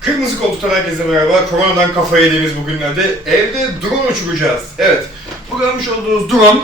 Kırmızı koltuktan herkese merhaba. Koronadan kafayı yediğimiz bugünlerde evde drone uçuracağız. Evet, bu görmüş olduğunuz drone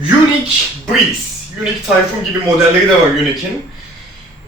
Unique Breeze. Unique Typhoon gibi modelleri de var Unique'in.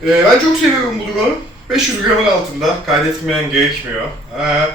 Ee, ben çok seviyorum bu drone'u. 500 gramın altında, kaydetmeyen gerekmiyor. Ee,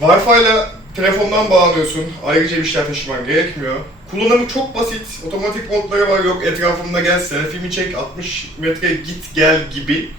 Wi-Fi ile telefondan bağlanıyorsun, ayrıca bir şeyler taşıman gerekmiyor. Kullanımı çok basit, otomatik modları var, yok etrafımda gel, selfie'mi çek, 60 metre git gel gibi.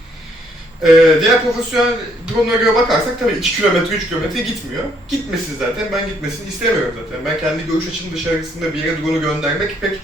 Ee, diğer profesyonel drone'lara göre bakarsak tabii 2 kilometre, 3 kilometre gitmiyor. Gitmesin zaten, ben gitmesini istemiyorum zaten. Ben kendi görüş açım dışarısında bir yere drone'u göndermek pek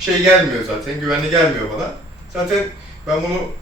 şey gelmiyor zaten, güvenli gelmiyor bana. Zaten ben bunu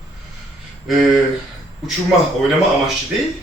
e, uçurma, oynama amaçlı değil,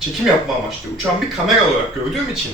çekim yapma amaçlı, uçan bir kamera olarak gördüğüm için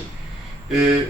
e,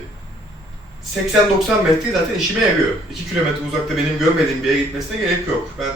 80-90 metre zaten işime yarıyor. 2 kilometre uzakta benim görmediğim bir yere gitmesine gerek yok. Ben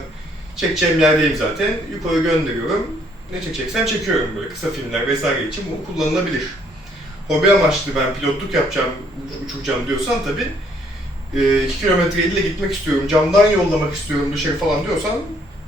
çekeceğim yerdeyim zaten. Yukarı gönderiyorum. Ne çekeceksem çekiyorum böyle kısa filmler vesaire için bu kullanılabilir. Hobi amaçlı ben pilotluk yapacağım, uç- uçuracağım diyorsan tabii 2 kilometre ile gitmek istiyorum, camdan yollamak istiyorum dışarı falan diyorsan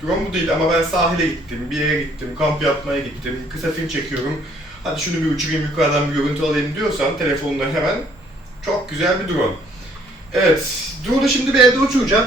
drone bu değil ama ben sahile gittim, bir yere gittim, kamp yapmaya gittim, kısa film çekiyorum. Hadi şunu bir uçurayım yukarıdan bir görüntü alayım diyorsan telefonla hemen çok güzel bir drone. Evet, drone'u şimdi bir evde uçuracağım.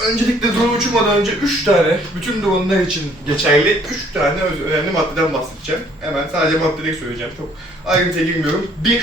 Öncelikle drone uçurmadan önce 3 tane, bütün drone'lar için geçerli 3 tane önemli maddeden bahsedeceğim. Hemen sadece maddeleri söyleyeceğim, çok ayrıntıya girmiyorum. 1.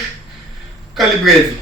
Kalibre edin.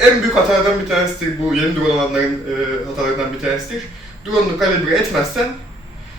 En büyük hatalardan bir tanesidir bu yeni drone alanların e, hatalarından bir tanesidir. Drone'unu kalibre etmezsen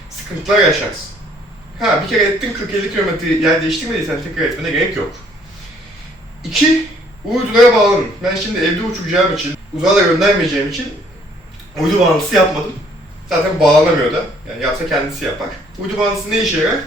sıkıntılar yaşarsın. Ha bir kere ettin 40-50 kilometre yer değiştirmediysen tekrar etmene gerek yok. İki, uydulara bağlanın. Ben şimdi evde uçuracağım için, uzağa da göndermeyeceğim için uydu bağlantısı yapmadım. Zaten bağlanamıyor da. Yani yapsa kendisi yapar. Uydu bağlantısı ne işe yarar?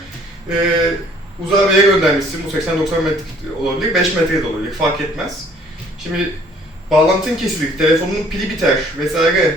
Ee, uzağa bir yere göndermişsin. Bu 80-90 metre olabilir, 5 metre de olabilir. Fark etmez. Şimdi bağlantın kesilir, telefonunun pili biter vesaire.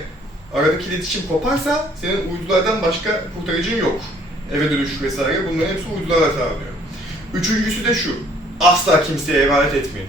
Aradaki iletişim koparsa senin uydulardan başka kurtarıcın yok. Eve dönüş vesaire bunların hepsi uydularla sağlanıyor. Üçüncüsü de şu. Asla kimseye emanet etmeyin.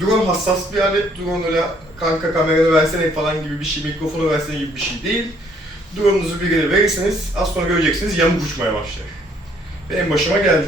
Drone hassas bir alet. Drone öyle kanka kameranı versene falan gibi bir şey, mikrofonu versene gibi bir şey değil. Drone'unuzu birine verirseniz az sonra göreceksiniz yamuk uçmaya başlar. Ve en başıma geldi.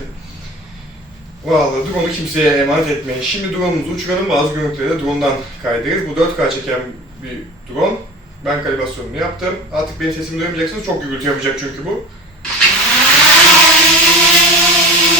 Vallahi drone'u kimseye emanet etmeyin. Şimdi drone'umuzu uçuralım bazı görüntüleri de drone'dan kaydederiz. Bu 4K çeken bir drone. Ben kalibrasyonunu yaptım. Artık benim sesimi duyamayacaksınız. Çok gürültü yapacak çünkü bu.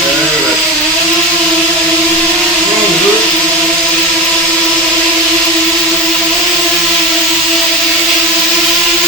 Evet. Drone'umuzu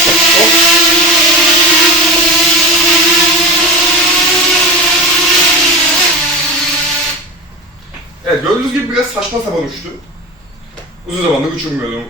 Hop. Evet gördüğünüz gibi biraz saçma sapan uçtu. Uzun zamandır uçurmuyordum.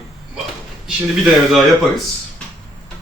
Şimdi bir deneme daha yaparız.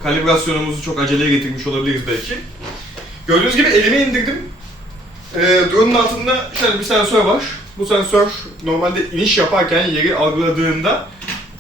Kalibrasyonumuzu çok aceleye getirmiş olabiliriz belki. Gördüğünüz gibi elimi indirdim. Ee, drone'un altında şöyle bir sensör var. Bu sensör normalde iniş yaparken yeri algıladığında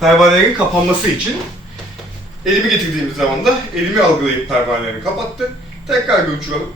pervanelerin kapanması için elimi getirdiğimiz zaman da elimi algılayıp pervanelerini kapattı. Tekrar bir uçuralım.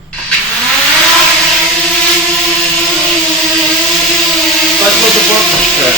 Saçma sapan. Evet.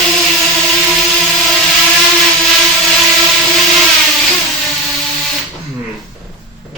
Hmm.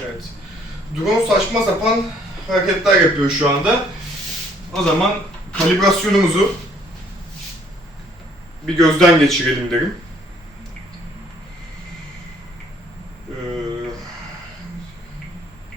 Evet. Drone saçma sapan hareketler yapıyor şu anda. O zaman kalibrasyonumuzu bir gözden geçirelim derim. Ee,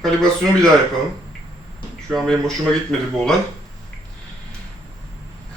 kalibrasyonu bir daha yapalım. Şu an benim hoşuma gitmedi bu olay.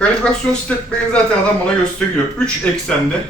Kalibrasyon stepleri zaten adam bana gösteriyor. 3 eksende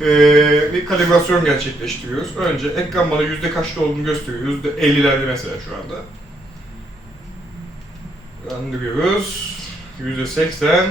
eee, bir kalibrasyon gerçekleştiriyoruz. Önce ekran bana yüzde kaçta olduğunu gösteriyor. Yüzde 50'lerde mesela şu anda. Andırıyoruz. Yüzde 80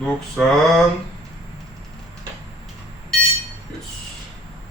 90 100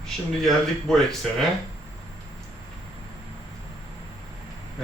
Şimdi geldik bu eksene.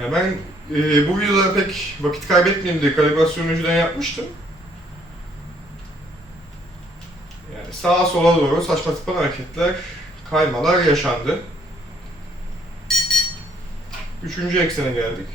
Ya ben e, bu videoda pek vakit kaybetmeyeyim diye kalibrasyonu önceden yapmıştım. Yani sağa sola doğru saçma sapan hareketler, kaymalar yaşandı. Üçüncü eksene geldik.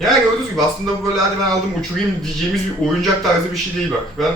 Yani gördüğünüz gibi aslında bu böyle hadi ben aldım uçurayım diyeceğimiz bir oyuncak tarzı bir şey değil bak. Ben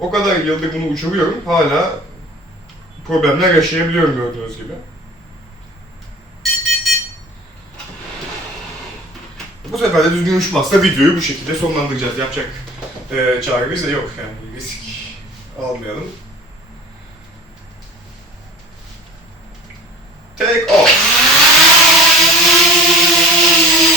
o kadar yıldır bunu uçuruyorum hala problemler yaşayabiliyorum gördüğünüz gibi. Bu sefer de düzgün uçmazsa videoyu bu şekilde sonlandıracağız. Yapacak e, çaremiz de yok yani risk almayalım.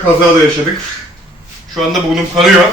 Sonuçta kaza da yaşadık. Şu anda burnum kanıyor.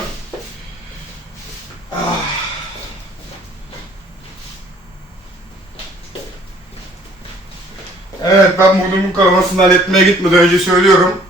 Evet ben burnumun kanamasını halletmeye gitmeden önce söylüyorum.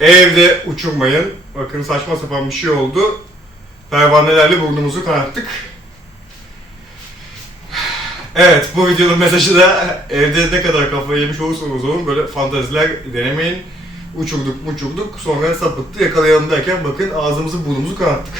Evde uçurmayın. Bakın saçma sapan bir şey oldu. Pervanelerle burnumuzu kanattık. Evet bu videonun mesajı da evde ne kadar kafayı yemiş olursanız olun böyle fantaziler denemeyin. Uçurduk uçurduk sonra sapıttı yakalayalım derken bakın ağzımızı burnumuzu kanattık.